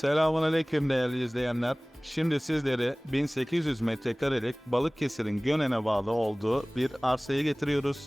Selamun Aleyküm değerli izleyenler. Şimdi sizleri 1800 metrekarelik Balıkesir'in Gönen'e bağlı olduğu bir arsaya getiriyoruz.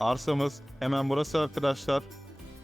Arsamız hemen burası arkadaşlar.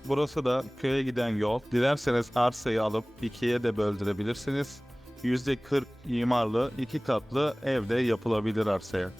Burası da köye giden yol. Dilerseniz arsayı alıp ikiye de böldürebilirsiniz. %40 imarlı iki katlı evde yapılabilir arsaya.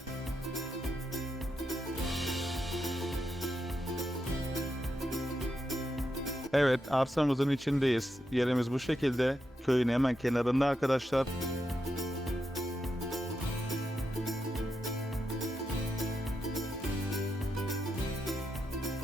Evet, arsamızın içindeyiz. Yerimiz bu şekilde. Köyün hemen kenarında arkadaşlar.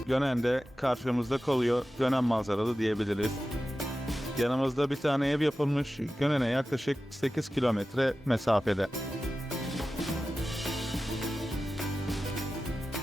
Gönen de karşımızda kalıyor. Gönen manzaralı diyebiliriz. Yanımızda bir tane ev yapılmış. Gönen'e yaklaşık 8 kilometre mesafede.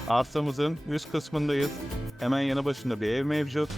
Arsamızın üst kısmındayız. Hemen yanı başında bir ev mevcut.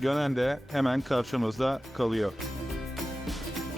Gönen de hemen karşımızda kalıyor.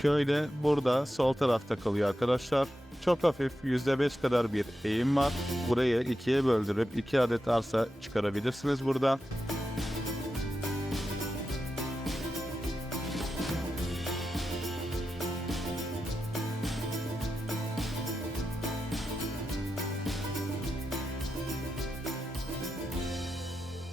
Köy de burada sol tarafta kalıyor arkadaşlar. Çok hafif %5 kadar bir eğim var. Burayı ikiye böldürüp iki adet arsa çıkarabilirsiniz buradan.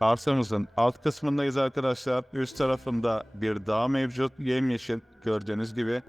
Arsamızın alt kısmındayız arkadaşlar. Üst tarafında bir dağ mevcut. Yemyeşil gördüğünüz gibi.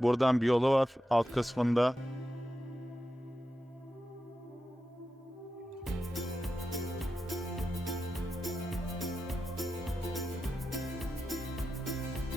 Buradan bir yolu var alt kısmında.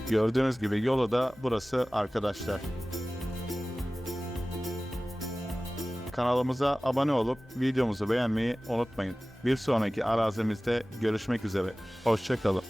Gördüğünüz gibi yolu da burası arkadaşlar. Kanalımıza abone olup videomuzu beğenmeyi unutmayın. Bir sonraki arazimizde görüşmek üzere. Hoşçakalın.